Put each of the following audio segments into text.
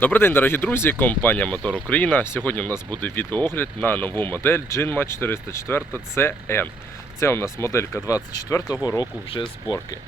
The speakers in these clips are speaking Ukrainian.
Добрий день, дорогі друзі! Компанія Мотор Україна. Сьогодні у нас буде відеоогляд на нову модель Jinma 404 CN. Це у нас моделька 24-го року вже зборки.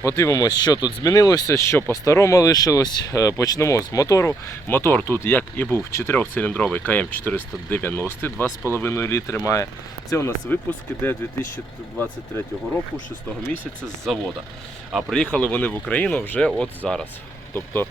Подивимось, що тут змінилося, що по-старому лишилось. Е, Почнемо з мотору. Мотор тут, як і був, 4-циліндровий КМ490, 2,5 літри має. Це у нас випуск іде 2023 року, 6 місяця з завода. А приїхали вони в Україну вже от зараз. Тобто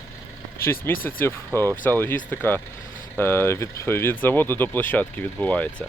6 місяців е, вся логістика е, від, від заводу до площадки відбувається.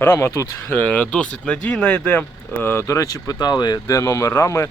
Рама тут е, досить надійна йде. До речі, питали, де номер рами,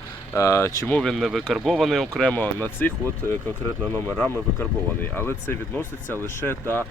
чому він не викарбований окремо. На цих от конкретно номер рами викарбований, але це відноситься лише до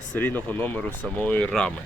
серійного номеру самої рами.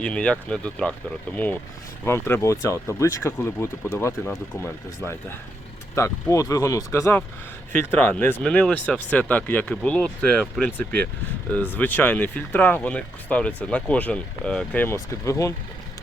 І ніяк не до трактора. Тому вам треба оця от табличка, коли будете подавати на документи. Знайте. Так, по двигуну сказав. Фільтра не змінилися, все так, як і було. Це, в принципі, е, звичайні фільтра. Вони ставляться на кожен е, каємовський двигун.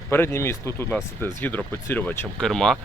Передній міст тут у нас іде з гідропоцілювачем керма.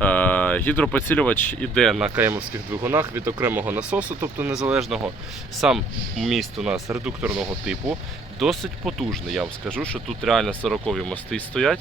Е, Гідропоцілювач іде на каємовських двигунах від окремого насосу, тобто незалежного. Сам міст у нас редукторного типу. Досить потужний, я вам скажу, що тут реально 40-ві мости стоять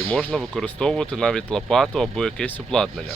і можна використовувати навіть лопату або якесь обладнання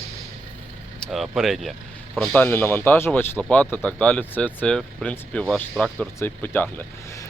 переднє. Фронтальний навантажувач, лопата і так далі. Це, це в принципі ваш трактор цей потягне.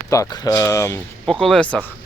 Так, е, по колесах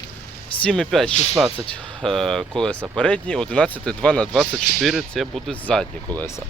7,5, 16 е, колеса передні, 11,2 на 24 це буде задні колеса.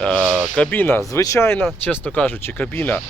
Е, кабіна звичайна, чесно кажучи, кабіна е,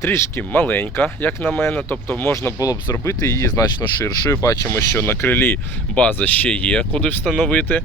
трішки маленька, як на мене. Тобто можна було б зробити її значно ширшою. Бачимо, що на крилі база ще є, куди встановити.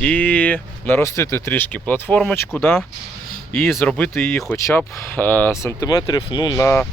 І наростити трішки платформочку, да? і зробити її хоча б е, сантиметрів ну, на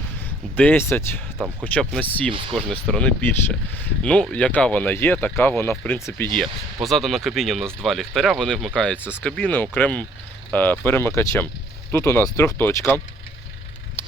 10, там, хоча б на 7 з кожної сторони більше. Ну, яка вона є, така вона в принципі є. Позаду на кабіні у нас два ліхтаря, вони вмикаються з кабіни окремим е, перемикачем. Тут у нас трьохточка.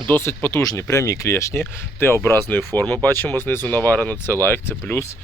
Досить потужні прямі клешні Т-образної форми бачимо знизу наварено. Це лайк, це плюс.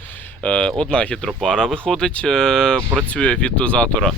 Е, Одна гідропара виходить, е, працює від дозатора.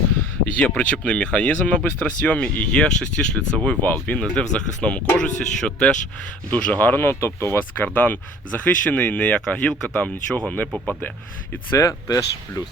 Є причепний механізм на бистросйомі і є шестишліцевий вал. Він йде в захисному кожусі, що теж дуже гарно. Тобто у вас кардан захищений, ніяка гілка там нічого не попаде. І це теж плюс.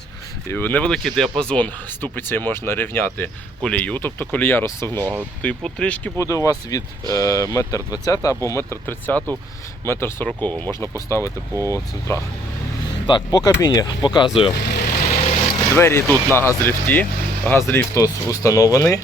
Невеликий діапазон ступиці можна рівняти колію, тобто колія розсувного типу трішки буде у вас від е, 1,20 м або 1,30 м, 1,40 м. Можна поставити по центрах. Так, по кабіні показую. Двері тут на газліфті. Газліфт установлений.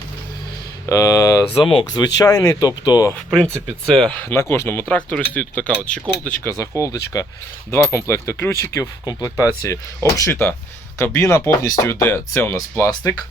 Е, Замок звичайний, тобто, в принципі, це на кожному тракторі стоїть така от чеколдочка, захолдочка, два комплекти ключиків в комплектації. Обшита кабіна повністю йде. Це у нас пластик.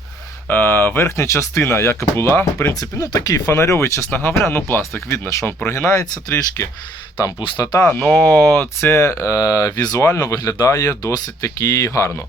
Е, Верхня частина, як і була, в принципі, ну такий фонарьовий, чесно говоря, ну пластик. Видно, що він прогинається трішки, там пустота, але це е, візуально виглядає досить таки гарно.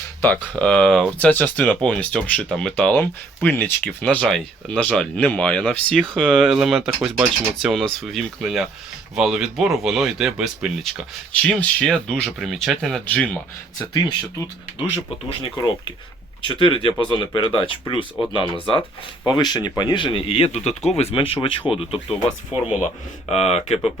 Так, е, ця частина повністю обшита металом. Пильничків, на жаль, на жаль, немає на всіх е, елементах. Ось бачимо, це у нас вімкнення валовідбору, воно йде без пильничка. Чим ще дуже примічательна джинма? Це тим, що тут дуже потужні коробки. 4 діапазони передач плюс одна назад, повишені, поніжені і є додатковий зменшувач ходу. Тобто у вас формула е, КПП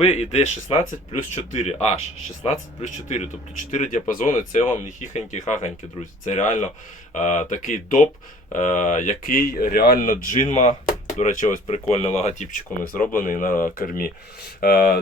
іде 16 плюс 4, аж 16 плюс 4. Тобто 4 діапазони це вам не хіхенькі хахенькі друзі. Це реально е, такий доп, е, який реально джинма. До речі, ось прикольний логотипчик у них зроблений на кермі.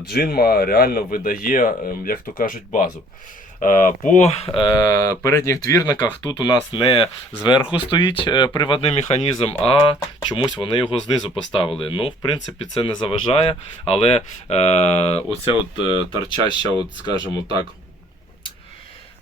Джинма реально видає, ем, як то кажуть, базу. Е, По е, передніх двірниках тут у нас не зверху стоїть е, приводний механізм, а чомусь вони його знизу поставили. Ну, в принципі, це не заважає, але оця от торчаща, от, скажімо так.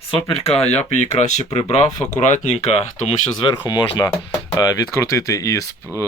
Сопелька, я б її краще прибрав акуратненько, тому що зверху можна відкрутити і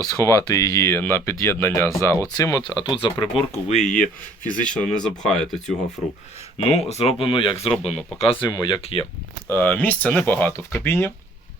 сховати її на під'єднання за оцим, от, а тут за приборку ви її фізично не запхаєте, цю гафру. Ну, зроблено як зроблено, показуємо, як є. Е, Місця небагато в кабіні.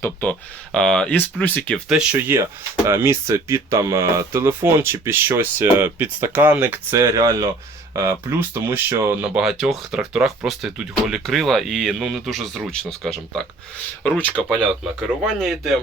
Тобто е, із плюсиків те, що є е, місце під там е, телефон чи під щось е, під стаканник, це реально е, плюс, тому що на багатьох тракторах просто йдуть голі крила і ну не дуже зручно, скажімо так. Ручка, понятно, керування йде.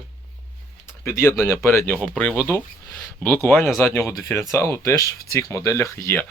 Під'єднання переднього приводу, блокування заднього диференціалу теж в цих моделях є.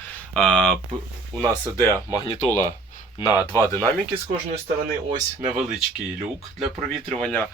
У нас іде магнітола на два динаміки з кожної сторони. Ось невеличкий люк для провітрювання,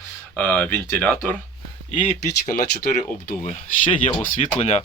вентилятор і пічка на 4 обдуви. Ще є освітлення,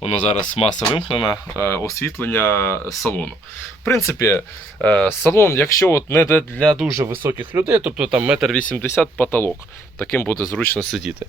воно зараз маса вимкнена, е, освітлення салону. В принципі, е, салон, якщо от не для- дуже високих людей, тобто там метр вісімдесят потолок, таким буде зручно сидіти.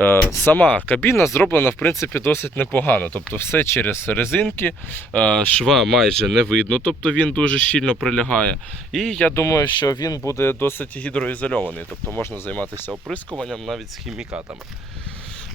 Е, Сама кабіна зроблена в принципі досить непогано. Тобто все через резинки, е, шва майже не видно, тобто він дуже щільно прилягає. І я думаю, що він буде досить гідроізольований, тобто можна займатися оприскуванням навіть з хімікатами.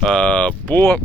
Е, По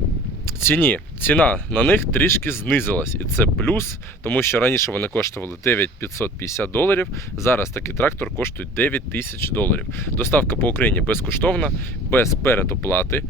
ціні ціна на них трішки знизилась, і це плюс, тому що раніше вони коштували 9550 доларів. Зараз такий трактор коштує 9 тисяч доларів. Доставка по Україні безкоштовна, без передоплати.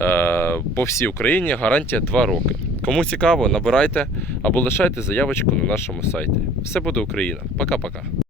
Е, По всій Україні гарантія 2 роки. Кому цікаво, набирайте або лишайте заявочку на нашому сайті. Все буде Україна. Пока-пока.